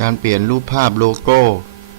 การเปลี่ยนรูปภาพโลโก้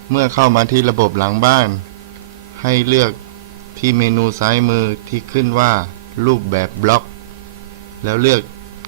เมื่อเข้ามาที่ระบบหลังบ้าน ให้เลือกที่เมนูซ้ายมือที่ขึ้นว่า รูปแบบบล็อก แล้วเลือก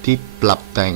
ที่ปรับแต่ง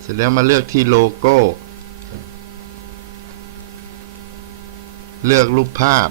เสร็จแล้วมาเลือกที่โลโก้ เลือกรูปภาพ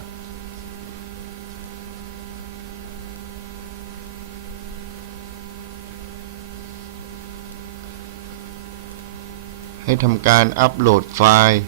ให้ทำการอัปโหลดไฟล์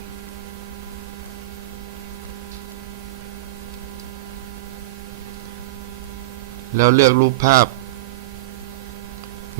แล้วเลือกรูปภาพ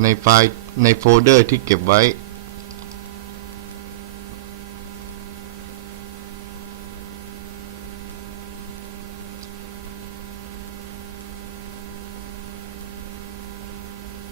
ในไฟล์ในโฟลเดอร์ที่เก็บไว้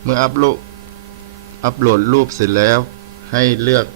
เมื่ออัปโหลดอัปโหลดรูปเสร็จแล้ว ให้เลือก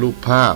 รูปภาพ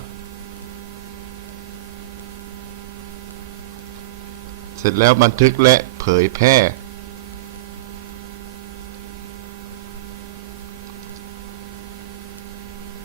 เสร็จแล้วบันทึกและเผยแพร่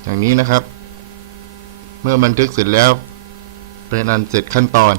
อย่างนี้นะครับ เมื่อบันทึกเสร็จแล้วเป็นอันเสร็จขั้นตอน